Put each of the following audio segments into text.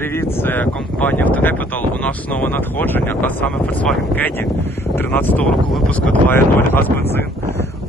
Привіт, це компанія Автонепетал. У нас нове надходження, а саме Volkswagen Caddy 13-го року випуску 2.0 газ бензин.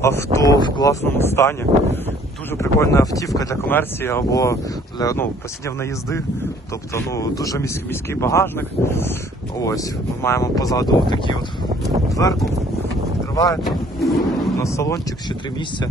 Авто в класному стані. Дуже прикольна автівка для комерції або для ну, повсякденної їзди. Тобто ну, дуже міський, міський багажник. Ось, ми маємо позаду такі от дверку. Відкриваєте. У нас салончик, ще три місця.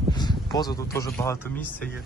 Позаду теж багато місця є.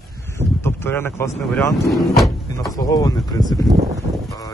Тобто реально класний варіант. Він обслугований, в принципі.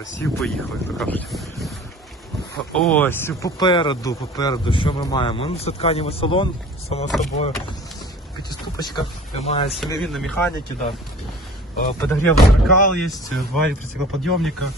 Сів поїхав, як. Ось, попереду, попереду, що ми маємо? Ну, це тканівий салон, само собою. П'ятиступочка, має силовинна механіки, да. Е, Подогрев зеркал є, два електростеклоподйомника.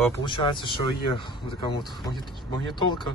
Е, Получається, що є така от магнітолка,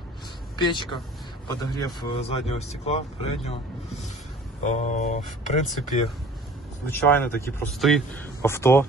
печка, подогрев е, заднього стекла, переднього. В принципі, звичайно, такий простий авто,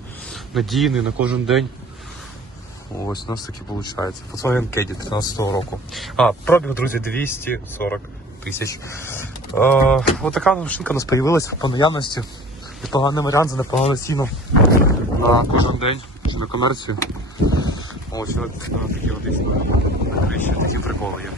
надійний на кожен день. Ось у нас таки виходить. Volkswagen Caddy 13 року. А, пробіг, друзі, 240 тисяч. Е, ось така машинка у нас з'явилася по наявності. Непоганий варіант за непогану ціну на кожен день чи на комерцію. Ось такі от такі приколи є.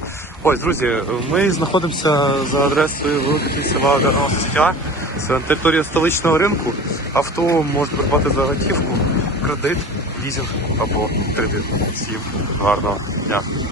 Ось, друзі, ми знаходимося за адресою Велика дорога життя. Це територія столичного ринку. Авто можна придбати за готівку, кредит, лізинг або кредит. Всім гарного дня.